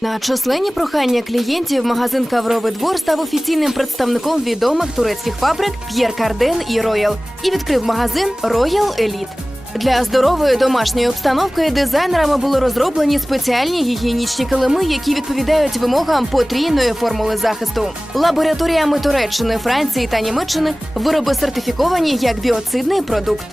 На численні прохання клієнтів магазин Кавровий двор став офіційним представником відомих турецьких фабрик П'єр Карден і Роял і відкрив магазин Роял Еліт. Для здорової домашньої обстановки дизайнерами були розроблені спеціальні гігієнічні килими, які відповідають вимогам потрійної формули захисту. Лабораторіями Туреччини, Франції та Німеччини вироби сертифіковані як біоцидний продукт.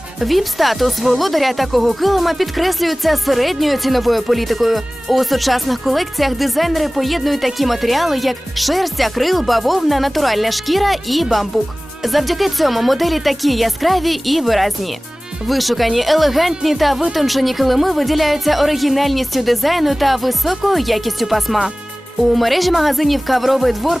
Віп-статус володаря такого килима підкреслюється середньою ціновою політикою. У сучасних колекціях дизайнери поєднують такі матеріали, як шерсть, акрил, бавовна, натуральна шкіра і бамбук. Завдяки цьому моделі такі яскраві і виразні. Вишукані, елегантні та витончені килими виділяються оригінальністю дизайну та високою якістю пасма. У мережі магазинів Кавровий двор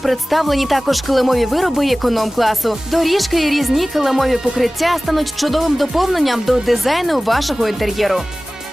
представлені також килимові вироби економ-класу. Доріжки і різні килимові покриття стануть чудовим доповненням до дизайну вашого інтер'єру.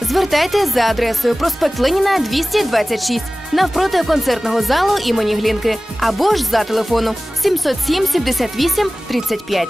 Звертайтесь за адресою проспект Леніна 226 навпроти концертного залу імені Глінки або ж за телефону 707 78 35.